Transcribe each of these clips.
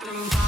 through.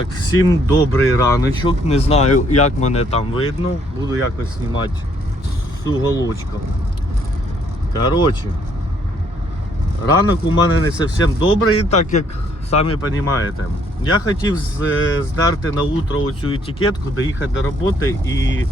Так, всім добрий раночок. Не знаю, як мене там видно. Буду якось знімати з уголочком. Коротше, ранок у мене не зовсім добрий, так як самі розумієте. Я хотів з- здерти на утро оцю етикетку, доїхати до роботи і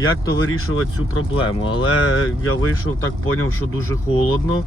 як то вирішувати цю проблему. Але я вийшов, так зрозумів, що дуже холодно.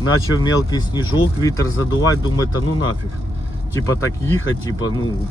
Начав мелкий сніжок, вітер задувати, думаю, та ну нафіг. Типа так їхати, типа, ну.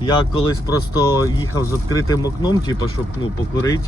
Я колись просто їхав з відкритим окном, типа, щоб ну, покурити.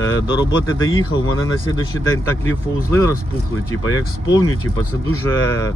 Е, до роботи доїхав, у мене на слідуючий день так лімфоузли розпухли. Типа, як сповню, типа, це дуже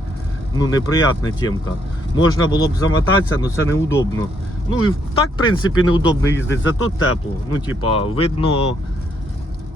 ну, неприятна темка. Можна було б замотатися, але це неудобно. Ну і так, в принципі, неудобно їздити, зато тепло. Ну, типа, видно,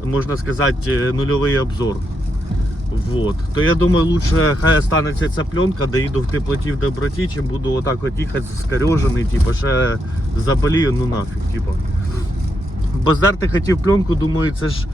можна сказати, нульовий обзор. Вот. То я думаю, лучше хай останеться ця пленка, доїду в теплоті в доброті, чим буду отак от їхати скорежений, типу, ще заболію, ну нафіг, типу. Бо здерти хотів пленку, думаю, це ж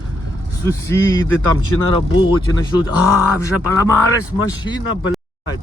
сусіди там чи на роботі почнуть, а, вже поламалась машина, блядь.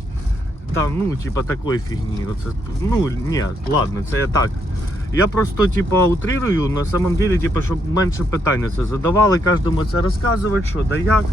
Там, ну, типа такої фігні. Оце, ну, ні, ладно, це я так. Я просто, типа, утрирую, на самом деле, типа, щоб менше питання це задавали, кожному це розказувати, що да як.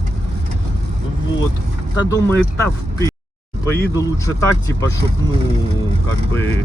Вот. Та думаю, та в пи. Поїду лучше так, типа, щоб, ну, как би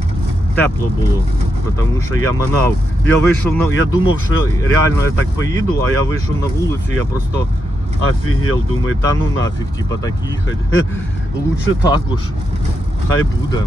тепло було. Тому що я манав. Я вийшов на. Я думав, що реально я так поїду, а я вийшов на вулицю, я просто офігел, думаю, та ну нафіг, типа так їхати. Лучше також. Хай буде.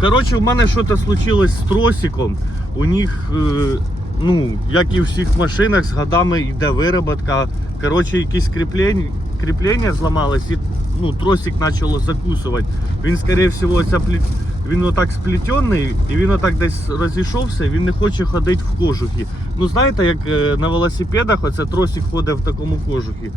Коротше, у мене щось случилось з тросиком. У них, е, ну, як і в всіх машинах, з годами йде вироботка. Коротше, якісь кріплення, кріплення зламалось і ну, тросик почало закусувати. Він, скоріше всього, ця пліт... він отак сплетений і він отак десь розійшовся, він не хоче ходити в кожухі. Ну, знаєте, як е, на велосипедах оце тросик ходить в такому кожухі.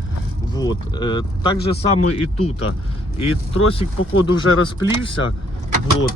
Вот. Е, Так же само і тут. І тросик, походу, вже розплівся. Вот.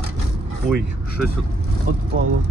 Ой, щось відпало.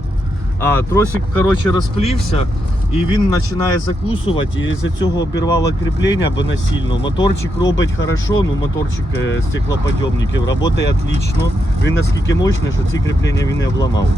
А, тросик, коротше, розплівся і він починає закусувати, і з цього обірвало кріплення насильно. Моторчик робить хорошо, ну моторчик е, стеклоподйомників працює отлично. Він наскільки мощний, що ці кріплення він не обламав.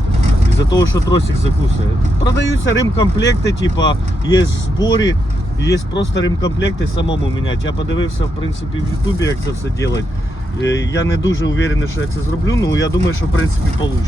Із-за того, що тросик закусує. Продаються ремкомплекти, типа, є зборі, є просто ремкомплекти самому міняти. Я подивився, в принципі, в Ютубі, як це все робити. Е, Я не дуже уверений, що я це зроблю, але я думаю, що в принципі вийде.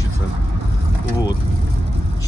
Вот.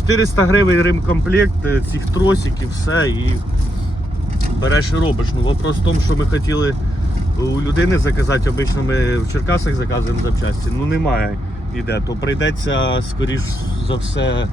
400 гривень ремкомплект е, цих тросиків, все і береш і робиш. Ну вопрос в тому, що ми хотіли у людини заказати, обично ми в Черкасах заказуємо запчасті, ну немає іде, то прийдеться скоріш за все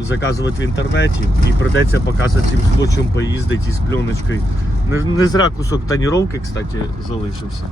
заказувати в інтернеті і прийдеться показати цим скотчем поїздити із пленочкою. Не, не зря кусок тоніровки, кстати, залишився.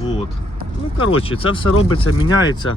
Вот. Ну, коротше, це все робиться, міняється.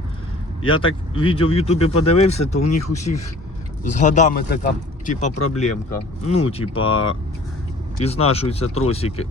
Я так відео в Ютубі подивився, то у них усіх з годами така типа проблемка. Ну, типа, ізнашуються тросики.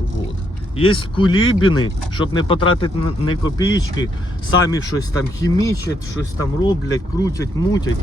Вот. Є кулібіни, щоб не потратити ні копійки, самі щось там хімічать, щось там роблять, крутять, мутять.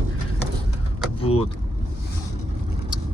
Вот.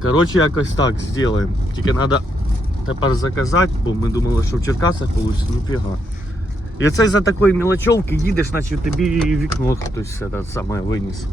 Коротше, якось так зробимо. Тільки треба тепер заказати, бо ми думали, що в Черкасах вийде, ну фіга. І це за такої мелочовки їдеш, наче тобі вікно хтось це саме виніс.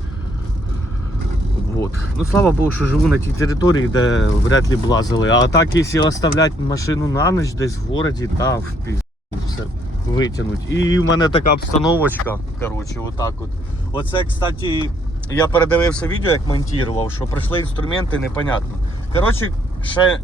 Вот. Ну слава Богу, що живу на тій території, де вряд ли б лазили. А так, якщо оставляти машину на ніч десь в городі, та в пізду все витягнуть. І в мене така обстановочка. Коротше, отак от. Оце, кстати, я передивився відео, як монтував, що прийшли інструменти, непонятно. Коротше, ще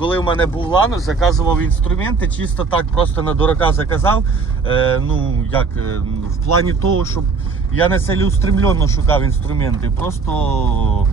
коли в мене був ланус, заказував інструменти, чисто так просто на дурака заказав. Е, ну, як, е, в плані того, щоб я не цілеустремленно шукав інструменти. Просто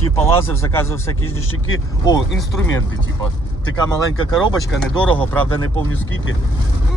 типа лазив, заказував всякі ніштяки. О, інструменти, типа. Така маленька коробочка, недорого, правда, не пам'ятаю скільки.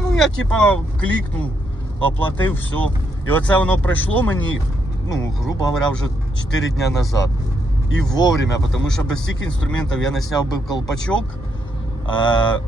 Ну, я типа клікнув, оплатив, все. І оце воно прийшло мені, ну, грубо говоря, вже 4 дня назад. І вовремя, тому що без цих інструментів я не сняв би колпачок. Е, е,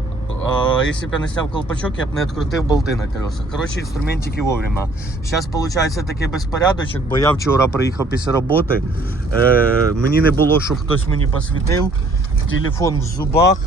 якщо б я не сняв колпачок, я б не відкрутив болти на колесах. Коротше, інструментики вовремя. Зараз виходить такий безпорядочок, бо я вчора приїхав після роботи. Е, мені не було, щоб хтось мені посвітив. Телефон в зубах.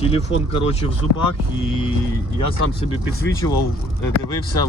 Телефон, коротше, в зубах, і я сам собі підсвічував, е, дивився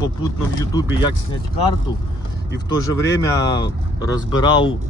попутно в Ютубі, як зняти карту, і в то же время розбирав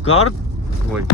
карт. Ой.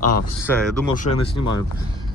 А, все, я думав, що я не знімаю.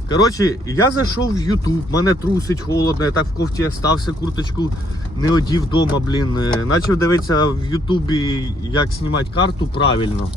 Коротше, я зайшов в Ютуб, мене трусить холодно, я так в кофті остався, курточку не одів вдома, блін. Е, Начав дивитися в Ютубі, як знімати карту правильно.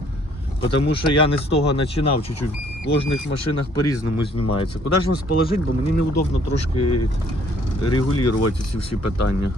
Тому що я не з того починав чуть-чуть. В кожних машинах по-різному знімається. Куди ж вас положити, бо мені неудобно трошки регулювати ці всі питання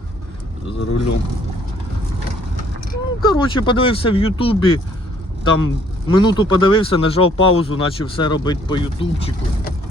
за рулем. Ну, коротше, подивився в Ютубі. Там минуту подивився, нажав паузу, почав все робити по ютубчику.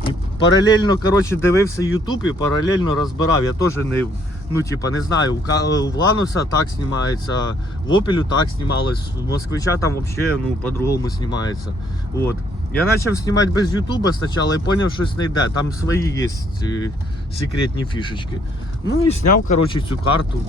І паралельно коротше, дивився Ютуб і паралельно розбирав. Я теж не, ну, типа, не знаю, у, Ка- у Лануса так знімається, в Опелю так знімалось, у Москвича там взагалі ну, по-другому знімається. От. Я почав знімати без Ютуба спочатку і зрозумів, що не йде. Там свої є е, секретні фішечки. Ну і зняв коротше, цю карту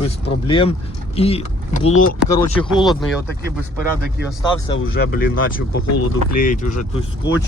без проблем. І було коротше, холодно, я отакий безпорядок і остався, вже, блін, почав по холоду клеїти вже той скотч.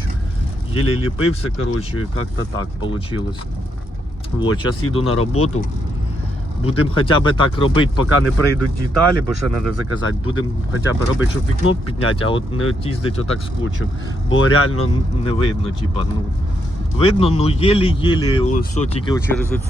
Єле ліпився, коротше, як-то так вийшло. Вот, зараз їду на роботу. Будемо хоча б так робити, поки не прийдуть деталі, бо ще треба заказати. Будемо хоча б робити, щоб вікно підняти, а от не от їздити отак скотчем. Бо реально не видно, типа, ну. Видно, ну єлі-єлі, ось тільки через оцю,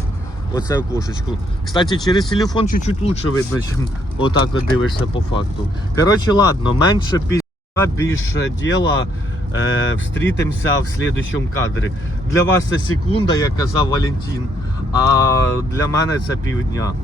оце окошечко. Кстати, через телефон чуть-чуть лучше видно, ніж отак от дивишся по факту. Коротше, ладно, менше пізня, більше діла. Е, встрітимося в слідчому кадрі. Для вас це секунда, як казав Валентин, а для мене це півдня.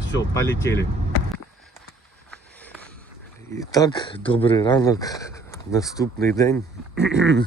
Все, полетіли. І так, добрий ранок. Наступний день.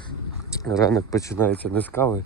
Ранок починається не з кави,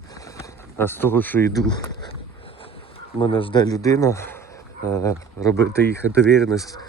а з того, що йду. Мене жде людина. е, Робити їх довіреність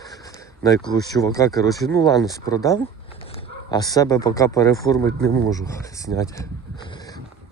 на якогось чувака. Коротше, ну ланус продав, а себе поки переформити не можу зняти.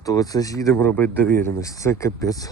То оце ж їдемо робити довіреність. Це капець.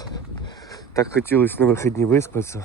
Так хотілося на вихідні виспатися.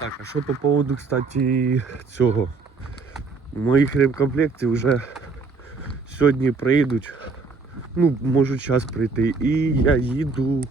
Так, а що по поводу, кстати, цього? Моїх ремкомплектів вже сьогодні прийдуть. Ну, можуть час прийти. І я їду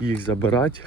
їх забирати.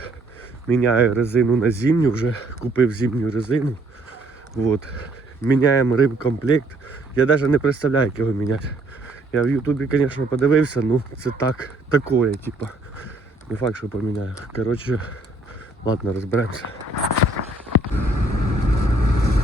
Міняю резину на зимню, вже купив зимню резину. Вот. Міняємо ремкомплект. Я навіть не представляю, як його міняти. Я в Ютубі, звісно, подивився, ну це так, такое, типа. Не факт, що поміняю. Коротше, ладно, розберемося.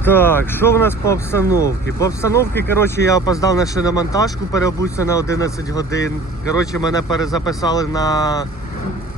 Так, що в нас по обстановці? По обстановці, коротше, я опоздав на шиномонтажку, переобувся на 11 годин. Коротше, мене перезаписали на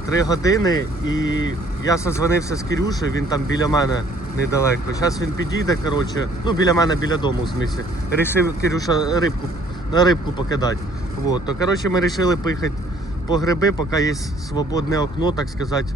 3 години і я созвонився з Кирюшею, він там біля мене недалеко. Зараз він підійде, коротше, ну біля мене, біля дому, в смислі. Рішив Кирюша рибку, на рибку покидати. Вот. То коротше, ми вирішили поїхати по гриби, поки є свободне окно, так сказати.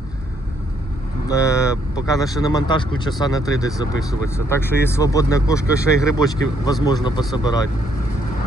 Е, поки на шиномонтажку часа на три десь записуватися. Так що є свободне окошко, ще й грибочки можливо пособирати.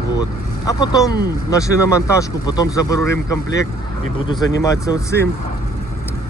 Вот. А потім на шиномонтажку, потім заберу ремкомплект і буду займатися оцим.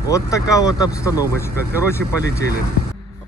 От така от обстановочка. Коротше, полетіли.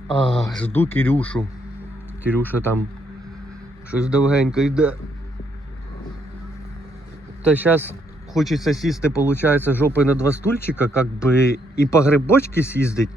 А, жду Кирюшу. Кирюша там щось довгенько йде. Та зараз хочеться сісти, получается, жопой на два стульчика, как бы и по грибочки съездить,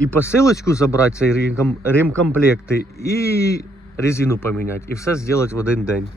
и посылочку забрать цей ремком- ремкомплекти, і резину поміняти, і все зробити в один день.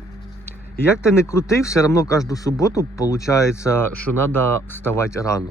І Як ти не крути, все одно кожну суботу получается, що треба вставати рано.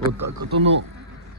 От так от воно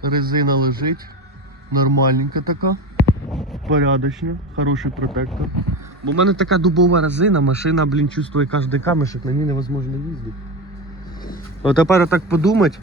резина лежить, нормальненька така, порядочна, хороший протектор. Бо в мене така дубова резина, машина, блін, чувствує кожен камешок, на ній невозможно їздити. От тепер так подумати,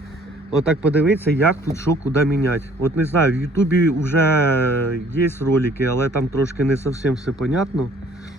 отак подивитися, як тут що куди міняти. От не знаю, в Ютубі вже є ролики, але там трошки не зовсім все понятно.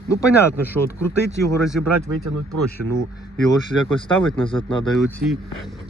Ну, понятно, що от крутити його, розібрати, витягнути проще. Ну, його ж якось ставити назад треба. І оці.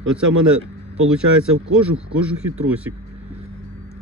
Оце в мене виходить в кожух, кожух і тросик.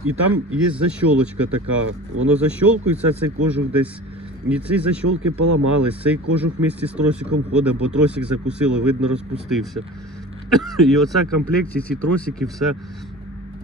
і там є защолочка така. Воно защолкується, цей кожух десь. І ці защолки поламались, цей кожух вместе з тросиком ходить, бо тросик закусило, видно, розпустився. І оце в комплекті, ці тросики, все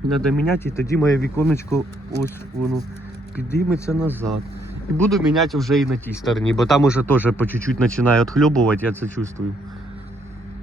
треба міняти, і тоді моє віконечко ось воно підійметься назад. І буду міняти вже і на тій стороні, бо там уже теж по чуть-чуть починає відхльобувати, я це чувствую.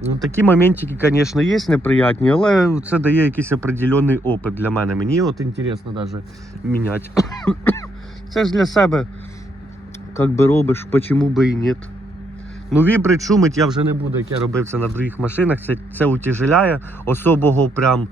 Ну, такі моментики, звісно, є неприятні, але це дає якийсь определений опит для мене. Мені от інтересно навіть міняти. Це ж для себе, як би робиш, почому би і ні. Ну, вібрить, шумить я вже не буду, як я робив це на других машинах. Це, це утяжеляє. Особого прям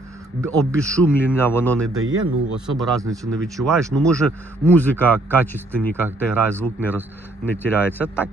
обезшумлення воно не дає, ну особо різницю не відчуваєш. Ну, може, музика качественненька, як ти граєш, звук не, роз, не теряється. Так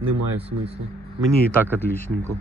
немає смислу. Мені і так отличненько.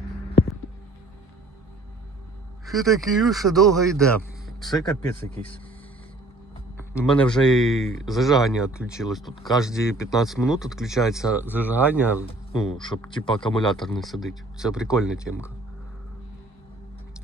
Що таке Юша довго йде. Це капець якийсь. У мене вже і зажигання відключилось. Тут кожні 15 минут відключається зажигання, ну, щоб типа акумулятор не сидить. Це прикольна темка.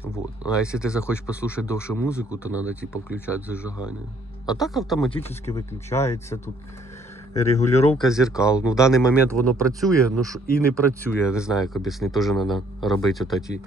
Вот. А якщо ти захочеш послухати довше музику, то треба типа включати зажигання. А так автоматично виключається тут. Регулювання зеркал. Ну, в даний момент воно працює, ну і не працює. Я не знаю, як об'яснити, теж треба робити такі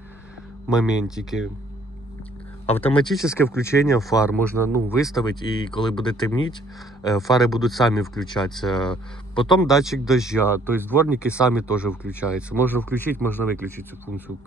моментики. Автоматичне включення фар можна ну, виставити, і коли буде темніти, е, фари будуть самі включатися. Потім датчик дождя, тобто дворники самі теж включаються. Можна включити, можна виключити цю функцію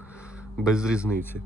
без різниці.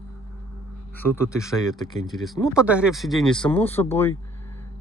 Що тут іще є таке інтересне? Ну, подогрів сидіння, само собою.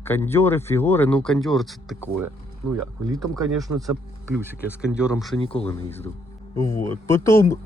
Кондьори, фігури, ну кондьор це таке. Ну як, літом, звісно, це плюсик. Я з кондьором ще ніколи не їздив. Вот. Потім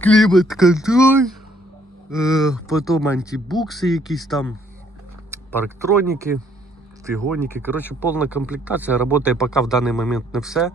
клімат-контроль. Е, потім антибукси якісь там, парктроніки, фігоніки. Коротше, повна комплектація. Работає поки в даний момент не все.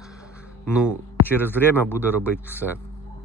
Ну, через время буде робити все.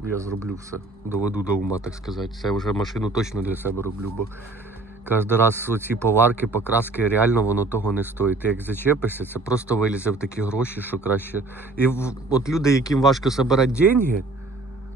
Я зроблю все. Доведу до ума, так сказати. Це вже машину точно для себе роблю, бо кожен раз оці поварки, покраски, реально воно того не стоїть. Ти як зачепишся, це просто вилізе в такі гроші, що краще. І от люди, яким важко збирати деньги,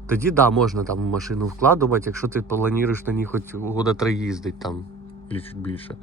тоді да, можна там в машину вкладувати, якщо ти плануєш на ній хоч года три їздить там, чуть більше.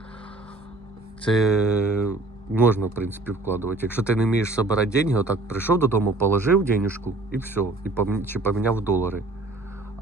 Це можна, в принципі, вкладувати. Якщо ти не вмієш збирати деньги, отак прийшов додому, положив денежку і все, і помі- чи поміняв долари.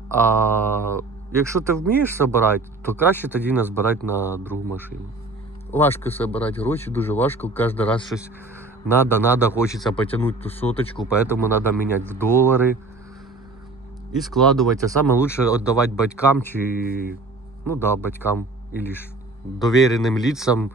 А якщо ти вмієш збирати, то краще тоді не збирати на другу машину. Важко збирати гроші, дуже важко. Кожен раз щось надо, надо, хочеться потягнути ту соточку, поэтому треба міняти в долари і складувати. Саме лучше віддавати батькам чи ну да, батькам і ж довіреним ліцам,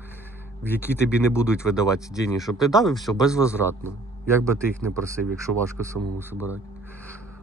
в які тобі не будуть видавати ці щоб ти дав і все безвозвратно. Як би ти їх не просив, якщо важко самому збирати.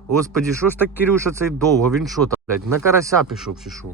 Господі, що ж так Кирюша цей довго? Він що там, блядь, на карася пішов чи що?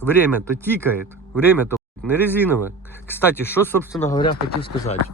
Время то тікає, время то не резинове. Кстати, що, собственно говоря, хотів сказати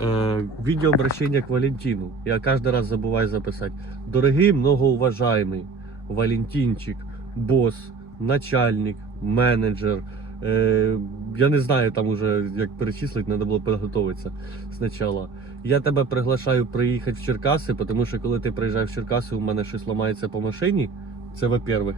Е, видеообращение к Валентину. Я каждый раз забываю записать. Дорогий, многоуважаемый Валентинчик, босс, начальник, менеджер. Е, я не знаю там уже, як перечислити, треба було підготуватися спочатку. Я тебе приглашаю приїхати в Черкаси, тому що коли ти приїжджаєш в Черкаси, у мене щось ламається по машині. Це во-первых.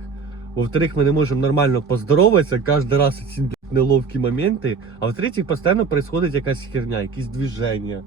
Во-вторых, ми не можемо нормально поздороватися, кожен раз ці блядь, неловкі моменти. А в-третьих, постійно происходит якась херня, якісь движення.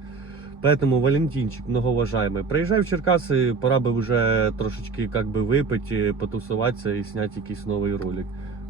Поэтому Валентинчик, многоуважаемый, приїжджай в Черкаси, пора би вже трошечки как би випити, потусуватися і зняти якийсь новий ролик.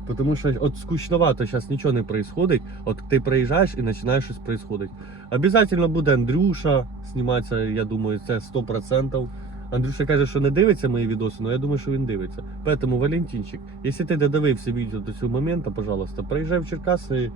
Потому що от скучновато зараз нічого не происходить. От ти приїжджаєш і починає щось происходить. Обязательно буде Андрюша зніматися, я думаю, це 100%. Андрюша каже, що не дивиться мої відоси, але я думаю, що він дивиться. Поэтому, Валентинчик, якщо ти додивився відео до цього моменту, пожалуйста, приїжджай в Черкаси,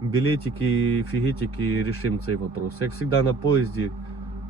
билетики, фигетики, решим цей вопрос. Як всегда на поїзді,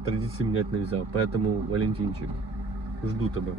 традиції менять нельзя. Поэтому, Валентинчик, жду тебе.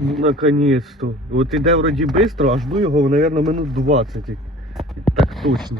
Ну, наконец-то. От іде вроді быстро, а жду його, наверное, минут 20. Так точно.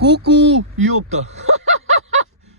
Ку-ку, ёпта.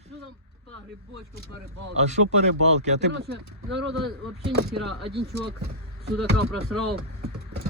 Что там по грибочку, по рыбалке? А що по рибалки? А ти Короче, народа вообще ни хера. Один чувак судака просрал,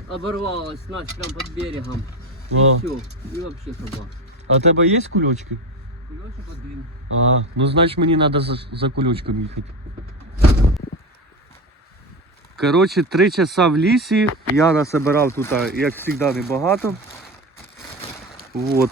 оборвалась, нафиг прям под берегом. А, Все, и вообще собак. а у тебе є кульочки? Кульочок один. А, ну значить мені треба за, за кульочком їхати. Коротше, три часа в лісі. Я насобирав тут, як завжди, небагато. Вот.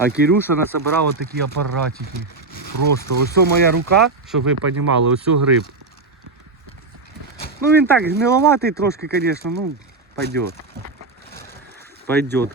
А Кирюша насобирав отакі апаратики. Просто ось моя рука, щоб ви розуміли, ось гриб. Ну він так гниловатий трошки, звісно, ну пойдет. Пойдет.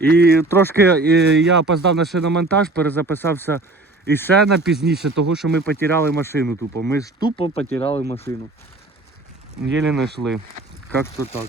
І трошки е, я опоздав на шиномонтаж, перезаписався і ще на пізніше, того що ми потеряли машину тупо. Ми ж тупо потеряли машину. Єлі знайшли. Как то так.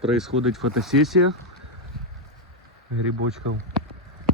Происходить фотосесія грибочків.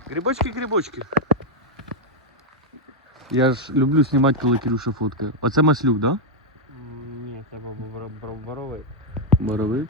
Грибочки, грибочки. Я ж люблю знімати, коли Кирюша фоткає. Оце маслюк, да? Ні, це був боровик. Боровик.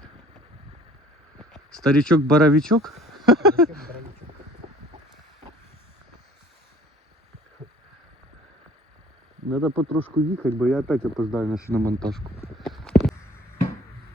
Старичок боровичок. Надо потрошку їхати, бо я опять опоздаю на шиномонтажку.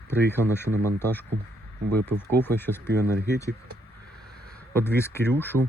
Приїхав на шиномонтажку, випив кофе, зараз п'ю енергетик. Одвіз Кирюшу.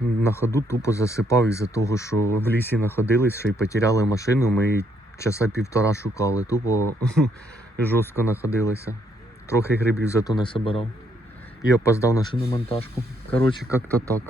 На ходу тупо засипав із-за того, що в лісі знаходились, ще й потеряли машину. Ми часа півтора шукали. Тупо жорстко знаходилися. Трохи грибів зато не собирав. І опоздав на шиномонтажку. Коротше, як-то так.